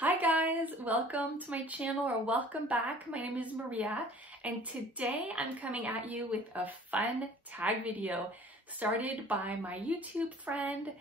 Hi guys, welcome to my channel or welcome back. My name is Maria and today I'm coming at you with a fun tag video started by my YouTube friend,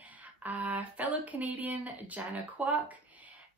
uh, fellow Canadian Jana Kwok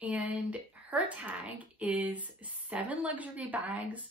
and her tag is seven luxury bags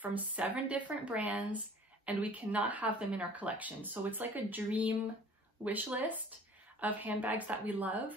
from seven different brands and we cannot have them in our collection. So it's like a dream wish list of handbags that we love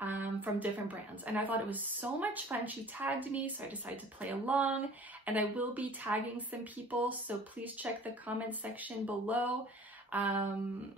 um, from different brands. And I thought it was so much fun. She tagged me, so I decided to play along. And I will be tagging some people, so please check the comment section below um,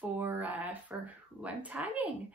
for, uh, for who I'm tagging.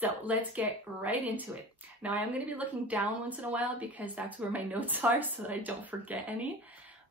So let's get right into it. Now I am going to be looking down once in a while because that's where my notes are so that I don't forget any.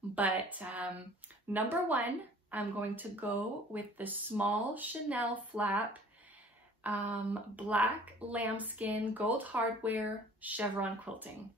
But um, number one, I'm going to go with the small Chanel flap um, black lambskin gold hardware chevron quilting.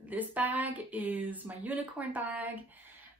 This bag is my unicorn bag.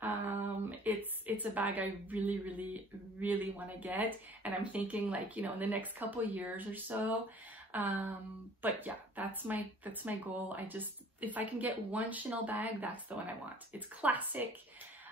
Um, it's it's a bag I really, really, really want to get. And I'm thinking like, you know, in the next couple years or so. Um, but yeah, that's my that's my goal. I just if I can get one Chanel bag, that's the one I want. It's classic,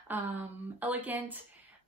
um, elegant,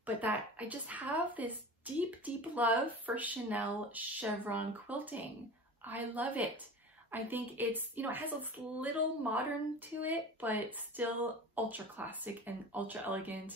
but that I just have this deep, deep love for Chanel chevron quilting. I love it. I think it's, you know, it has a little modern to it, but still ultra classic and ultra elegant.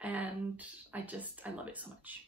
And I just, I love it so much.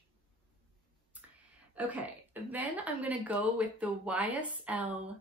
Okay, then I'm gonna go with the YSL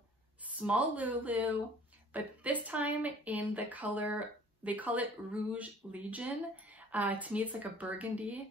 Small Lulu, but this time in the color, they call it Rouge Legion. Uh, to me, it's like a burgundy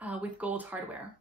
uh, with gold hardware.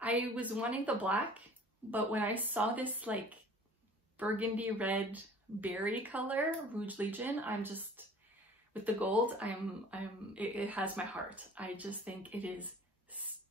I was wanting the black, but when I saw this like burgundy red berry color, Rouge Legion, I'm just, with the gold, I'm, I'm, it, it has my heart. I just think it is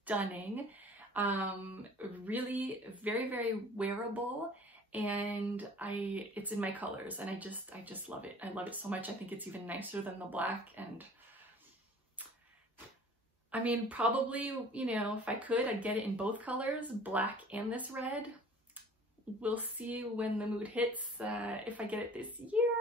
stunning. Um, really very, very wearable and I, it's in my colors and I just, I just love it. I love it so much. I think it's even nicer than the black and I mean, probably, you know, if I could, I'd get it in both colors, black and this red. We'll see when the mood hits, uh, if I get it this year.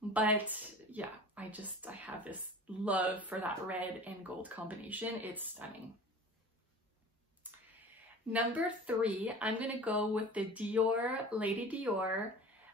But yeah, I just, I have this love for that red and gold combination. It's stunning. Number three, I'm gonna go with the Dior Lady Dior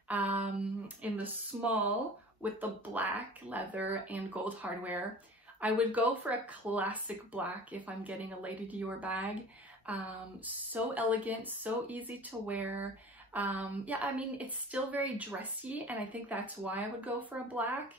um, in the small with the black leather and gold hardware. I would go for a classic black if I'm getting a Lady Dior bag. Um, so elegant, so easy to wear. Um, yeah, I mean, it's still very dressy and I think that's why I would go for a black,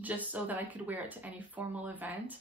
just so that I could wear it to any formal event.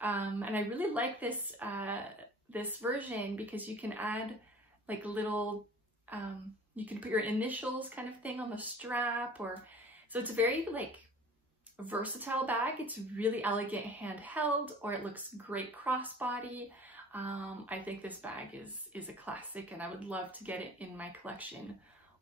Um, and I really like this, uh, this version because you can add like little, um, you can put your initials kind of thing on the strap or, so it's very like versatile bag. It's really elegant handheld or it looks great crossbody. Um, I think this bag is, is a classic and I would love to get it in my collection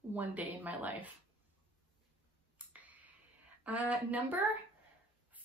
one day in my life. Uh, number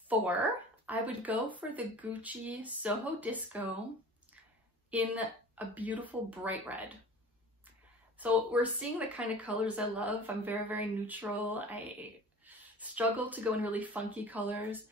four, I would go for the Gucci Soho Disco in a beautiful bright red. So we're seeing the kind of colors I love. I'm very, very neutral. I struggle to go in really funky colors.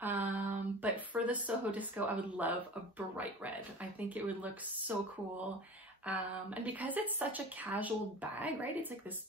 Um, but for the Soho Disco, I would love a bright red. I think it would look so cool. Um, and because it's such a casual bag, right? It's like this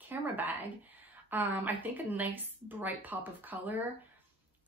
camera bag. Um, I think a nice bright pop of color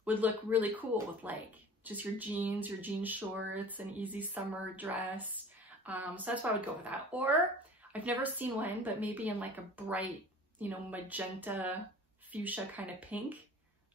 would look really cool with like just your jeans, your jean shorts, an easy summer dress. Um, so that's why I would go with that. Or I've never seen one, but maybe in like a bright, you know, magenta fuchsia kind of pink,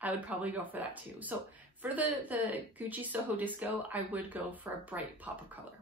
I would probably go for that too. So for the, the Gucci Soho Disco, I would go for a bright pop of color.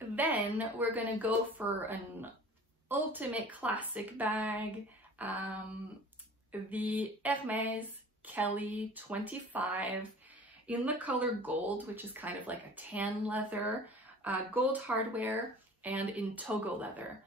Then we're gonna go for an ultimate classic bag, um, the Hermes Kelly 25 in the color gold, which is kind of like a tan leather, uh, gold hardware, and in Togo leather.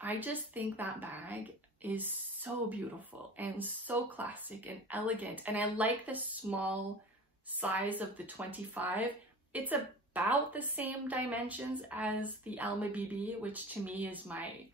I just think that bag is so beautiful and so classic and elegant. And I like the small size of the 25. It's about the same dimensions as the Alma BB, which to me is my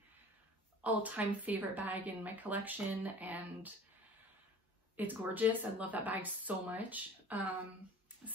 all-time favorite bag in my collection and it's gorgeous. I love that bag so much. Um,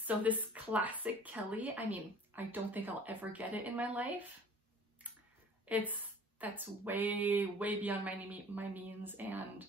so this classic Kelly, I mean, I don't think I'll ever get it in my life. It's, that's way, way beyond my, my means and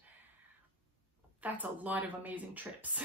that's a lot of amazing trips.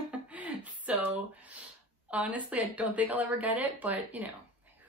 so honestly, I don't think I'll ever get it, but you know,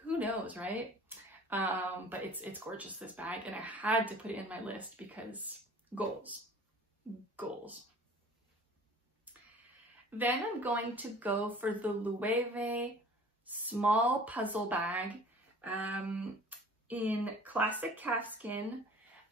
who knows, right? Um, but it's, it's gorgeous, this bag, and I had to put it in my list because goals, goals. Then I'm going to go for the Loewe small puzzle bag um, in classic calfskin.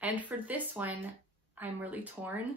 And for this one, I'm really torn.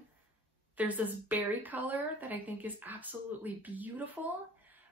There's this berry color that I think is absolutely beautiful,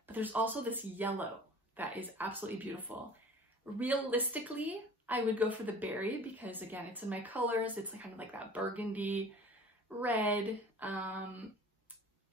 but there's also this yellow that is absolutely beautiful. Realistically, I would go for the berry because again, it's in my colors. It's kind of like that burgundy red. Um,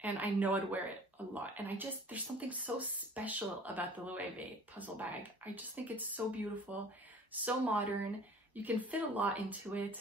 and I know I'd wear it a lot. And I just, there's something so special about the Loewe puzzle bag. I just think it's so beautiful, so modern. You can fit a lot into it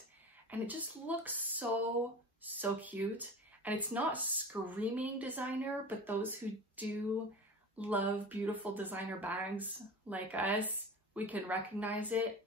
and it just looks so, so cute. And it's not screaming designer, but those who do love beautiful designer bags like us, we can recognize it.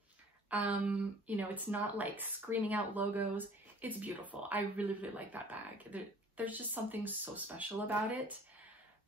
Um, you know, it's not like screaming out logos. It's beautiful. I really, really like that bag. There, there's just something so special about it.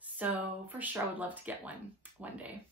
So for sure, I would love to get one one day.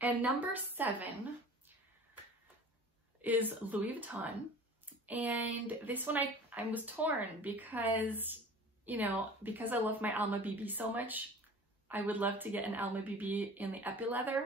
And number seven is Louis Vuitton. And this one I, I was torn because, you know, because I love my Alma BB so much, I would love to get an Alma BB in the epi leather.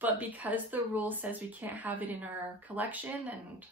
But because the rule says we can't have it in our collection and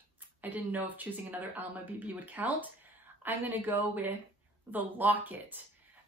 I didn't know if choosing another Alma BB would count, I'm gonna go with the locket.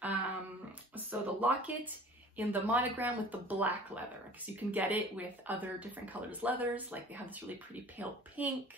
Um, so the locket in the monogram with the black leather, because you can get it with other different colors leathers, like they have this really pretty pale pink.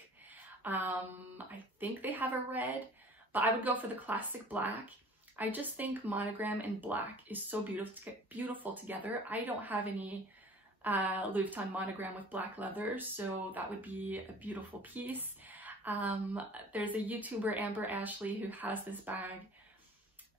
Um, I think they have a red, but I would go for the classic black. I just think monogram and black is so beautiful, beautiful together. I don't have any uh, Louis Vuitton monogram with black leather, so that would be a beautiful piece. Um, there's a YouTuber, Amber Ashley, who has this bag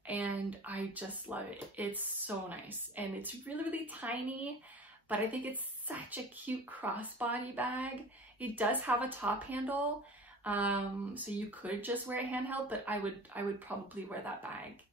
and I just love it. It's so nice and it's really, really tiny, but I think it's such a cute crossbody bag. It does have a top handle, um, so you could just wear it handheld, but I would, I would probably wear that bag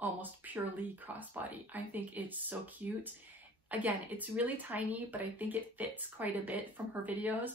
almost purely crossbody. I think it's so cute. Again, it's really tiny, but I think it fits quite a bit from her videos.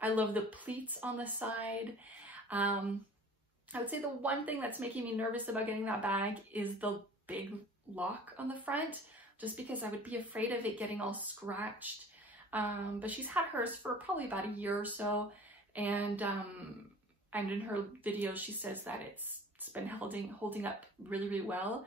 I love the pleats on the side. Um, I would say the one thing that's making me nervous about getting that bag is the big lock on the front, just because I would be afraid of it getting all scratched. Um, but she's had hers for probably about a year or so. And, um, and in her video, she says that it's, it's been holding, holding up really, really well.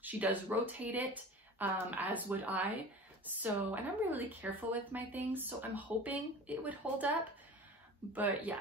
She does rotate it, um, as would I. So, and I'm really careful with my things, so I'm hoping it would hold up. But yeah,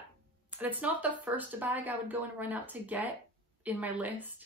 it's not the first bag I would go and run out to get in my list,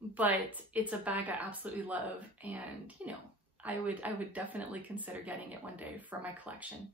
but it's a bag I absolutely love. And, you know, I would, I would definitely consider getting it one day for my collection.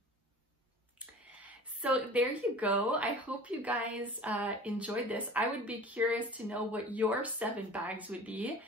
So there you go. I hope you guys uh, enjoyed this. I would be curious to know what your seven bags would be.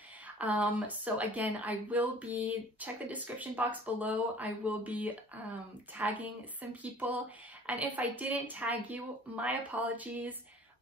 Um, so again, I will be, check the description box below. I will be um, tagging some people. And if I didn't tag you, my apologies,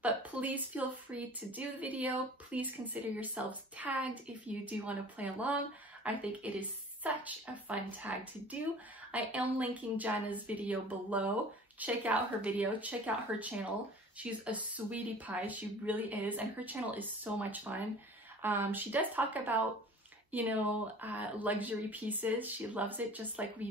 but please feel free to do the video. Please consider yourselves tagged if you do want to play along. I think it is such a fun tag to do. I am linking Jana's video below. Check out her video, check out her channel. She's a sweetie pie, she really is, and her channel is so much fun. Um, she does talk about, you know, uh, luxury pieces. She loves it just like we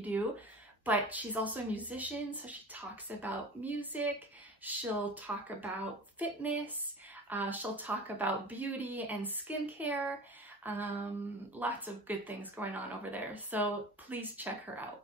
do, but she's also a musician. So she talks about music. She'll talk about fitness. Uh, she'll talk about beauty and skincare. Um, lots of good things going on over there. So please check her out.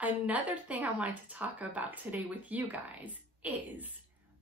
Another thing I wanted to talk about today with you guys is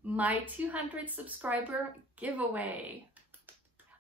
my 200 subscriber giveaway.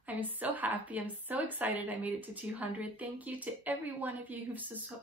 I'm so happy. I'm so excited I made it to 200. Thank you to every one of you who've,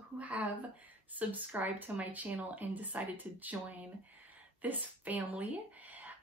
who have subscribed to my channel and decided to join this family.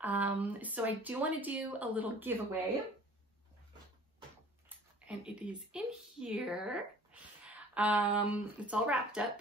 Um, so I do want to do a little giveaway. And it is in here. Um, it's all wrapped up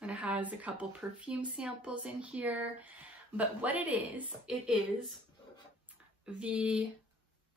and it has a couple perfume samples in here. But what it is, it is the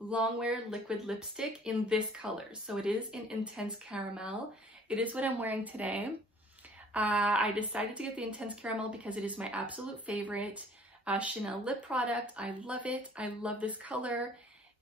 Longwear liquid lipstick in this color. So it is in Intense Caramel. It is what I'm wearing today. Uh, I decided to get the Intense Caramel because it is my absolute favorite uh, Chanel lip product. I love it. I love this color.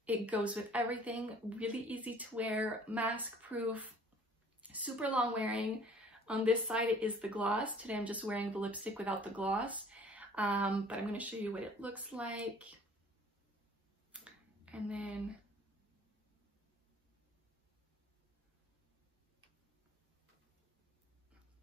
It goes with everything. Really easy to wear, mask proof, super long wearing. On this side it is the gloss. Today I'm just wearing the lipstick without the gloss. Um, but I'm going to show you what it looks like. And then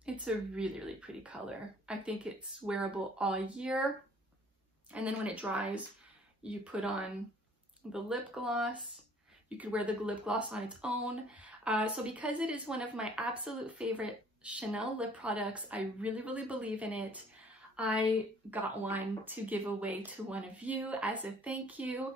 it's a really, really pretty color. I think it's wearable all year. And then when it dries, you put on the lip gloss. You could wear the lip gloss on its own. Uh, so because it is one of my absolute favorite Chanel lip products, I really, really believe in it. I got one to give away to one of you as a thank you.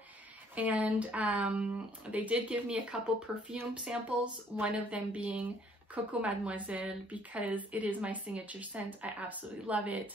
And um, they did give me a couple perfume samples, one of them being Coco Mademoiselle because it is my signature scent. I absolutely love it.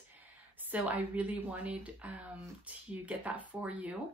So I really wanted um, to get that for you.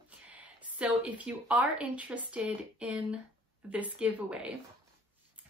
So if you are interested in this giveaway,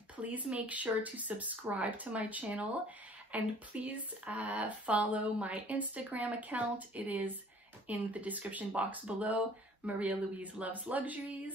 please make sure to subscribe to my channel and please uh, follow my Instagram account. It is in the description box below. Maria Louise Loves Luxuries.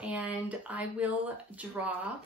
And I will draw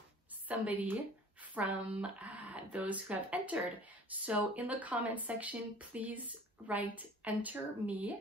somebody from uh, those who have entered. So in the comment section, please write enter me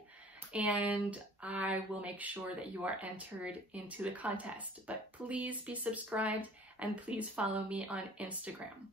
and I will make sure that you are entered into the contest. But please be subscribed and please follow me on Instagram.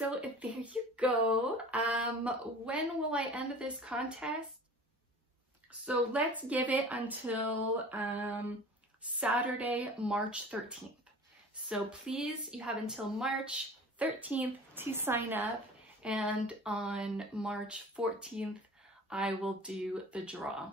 So there you go. Um, when will I end this contest? So let's give it until um, Saturday, March 13th. So please, you have until March 13th to sign up. And on March 14th, I will do the draw.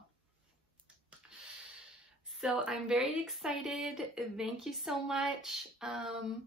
So I'm very excited. Thank you so much. Um,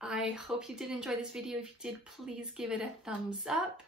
I hope you did enjoy this video. If you did, please give it a thumbs up.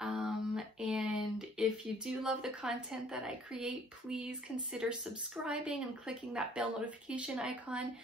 Um, and if you do love the content that I create, please consider subscribing and clicking that bell notification icon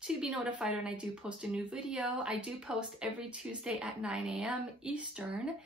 to be notified when I do post a new video. I do post every Tuesday at 9 a.m. Eastern,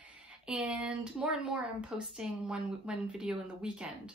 and more and more I'm posting one, one video in the weekend.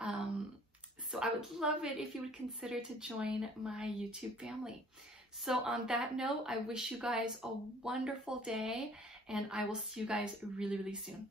Um, so I would love it if you would consider to join my YouTube family. So on that note, I wish you guys a wonderful day and I will see you guys really, really soon.